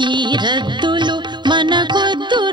ఈ రద్దులు మనకొద్దు